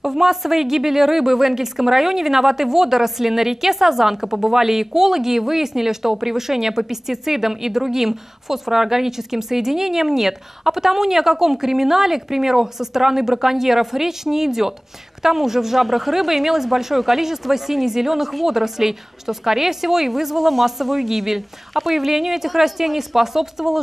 В массовой гибели рыбы в Энгельском районе виноваты водоросли. На реке Сазанка побывали экологи и выяснили, что превышения по пестицидам и другим фосфороорганическим соединениям нет. А потому ни о каком криминале, к примеру, со стороны браконьеров речь не идет. К тому же в жабрах рыбы имелось большое количество сине-зеленых водорослей, что, скорее всего, и вызвало массовую гибель. А появлению этих растений способствовала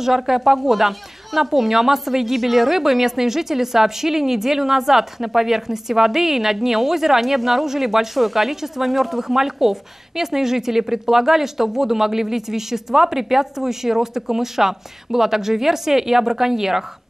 жаркая погода. Напомню, о массовой гибели рыбы местные жители сообщили неделю назад. На поверхности воды и на дне озера они обнаружили большое количество мертвых мальков. Местные жители предполагали, что в воду могли влить вещества, препятствующие росту камыша. Была также версия и о браконьерах.